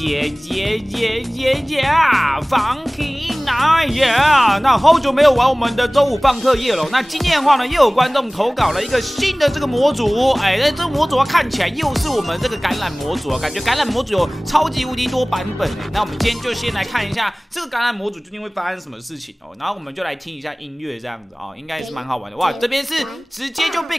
耶耶耶耶耶啊！Funky night yeah！那好久没有玩我们的周五放课夜了。那今天的话呢，又有观众投稿了一个新的这个模组。哎，那这个模组啊，看起来又是我们这个橄榄模组啊，感觉橄榄模组有超级无敌多版本哎。那我们今天就先来看一下这个橄榄模组究竟会发生什么事情哦。然后我们就来听一下音乐这样子啊，应该也是蛮好玩的。哇，这边是直接就被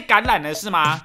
感染了是吗？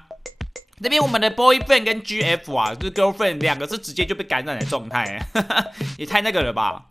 这边我们的 boyfriend 跟 GF 啊，就是 girlfriend 两个是直接就被感染的状态，也太那个了吧？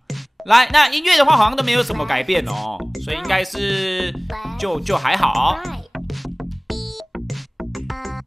来，那音乐的话好像都没有什么改变哦，所以应该是就就还好，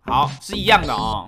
好是一样的哦。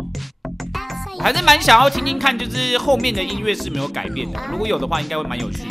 我还是蛮想要听听看，就是后面的音乐是没有改变的，如果有的话，应该会蛮有趣。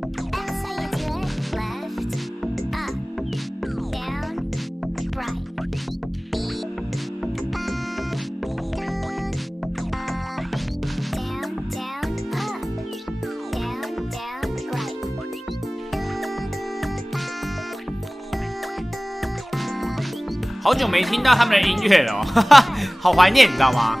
好久没听到他们的音乐了，好怀念，你知道吗？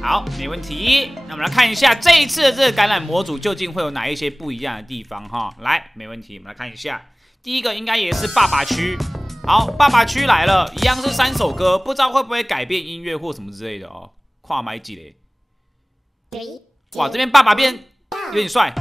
好，没问题。那我们来看一下这一次的这个橄榄模组究竟会有哪一些不一样的地方哈。来，没问题，我们来看一下。第一个应该也是爸爸区。好，爸爸区来了，一样是三首歌，不知道会不会改变音乐或什么之类的哦。跨买几嘞？哇，这边爸爸变。有点帅，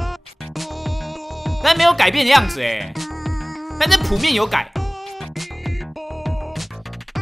但没有改变的样子哎。但是谱面有改，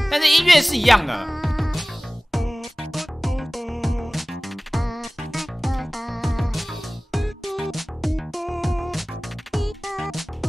但是音乐是一样的。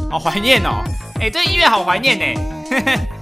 好怀念哦！哎，这音乐好怀念呢。这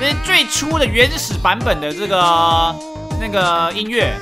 是最初的原始版本的这个那个音乐，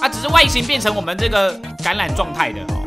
它只是外形变成我们这个橄榄状态的哦。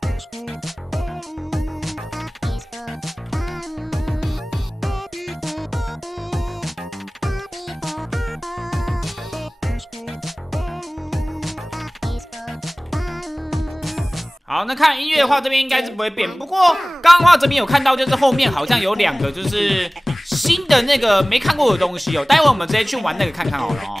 好，那看音乐的话，这边应该是不会变。不过刚刚话这边有看到，就是后面好像有两个，就是新的那个没看过的东西哦。待会我们直接去玩那个看看好了哦。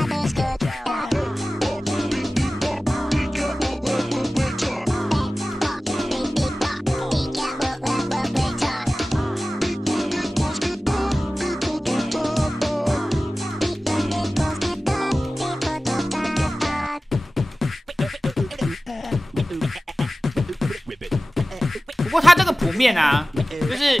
面啊，就是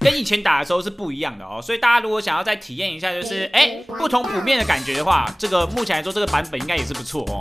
跟以前打的时候是不一样的哦，所以大家如果想要再体验一下，就是哎不同补面的感觉的话，这个目前来说这个版本应该也是不错哦。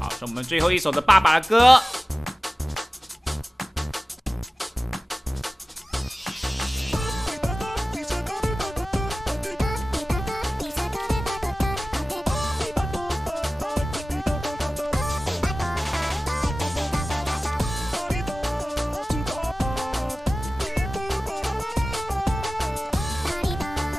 好，是我们最后一首的爸爸的歌。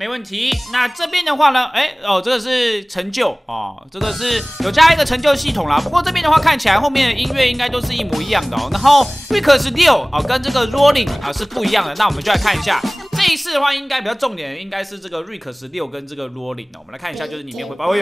没问题。那这边的话呢，哎哦，这个是成就哦，这个是有加一个成就系统啦。不过这边的话看起来后面的音乐应该都是一模一样的哦。然后 Rick 六哦，跟这个 Rolling 啊是不一样的。那我们就来看一下，这一次的话应该比较重点，应该是这个 Rick 六跟这个 Rolling 哦。我们来看一下，就是里面会包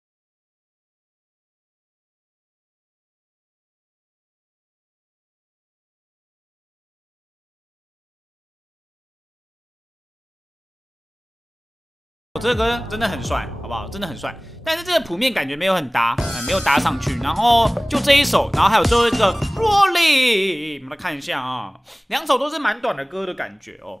有。这个歌真的很帅，好不好？真的很帅，但是这个谱面感觉没有很搭，没有搭上去。然后就这一首，然后还有最后一个 Rolling，我们来看一下啊，两首都是蛮短的歌的感觉哦。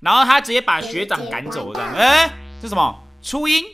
然后他直接把学长赶走这样，哎，这什么初音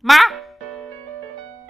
吗？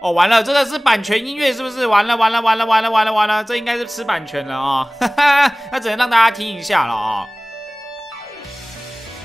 哦，完了，这个是版权音乐是不是？完了完了完了完了完了完了，这应该是吃版权了啊！哈哈那只能让大家听一下了啊，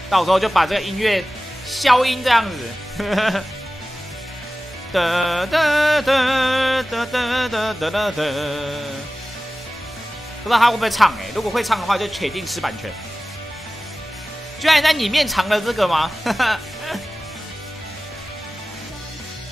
到时候就把这个音乐。消音这样子，哒哒哒哒哒哒哒哒哒，不知道他会不会唱哎？如果会唱的话，就铁定吃版权。居然在里面藏了这个吗？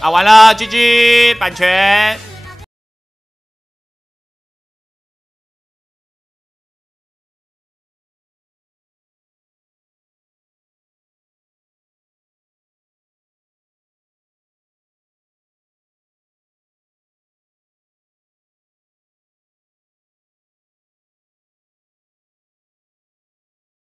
啊，完了，GG 版权。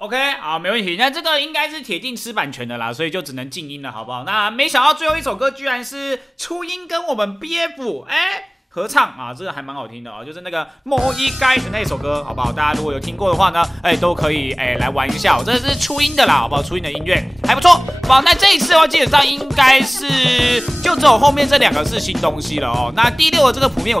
OK，好，没问题。那这个应该是铁定吃版权的啦，所以就只能静音了，好不好？那没想到最后一首歌居然是初音跟我们 BF，哎。合唱啊，这个还蛮好听的啊，就是那个某一该的那首歌，好不好？大家如果有听过的话呢，哎，都可以哎来玩一下。这是初音的啦，好不好？初音的音乐还不错。好，那这一次的话，基本上应该是就只有后面这两个是新东西了哦。那第六的这个谱面我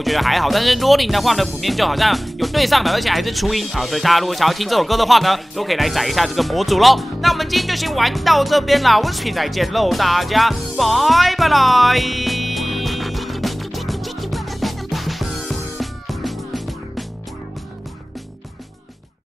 觉得还好，但是罗琳的话呢，谱面就好像有对上的，而且还是初音啊。所以大家如果想要听这首歌的话呢，都可以来载一下这个模组喽。那我们今天就先玩到这边啦，我是皮仔见喽，大家拜拜啦。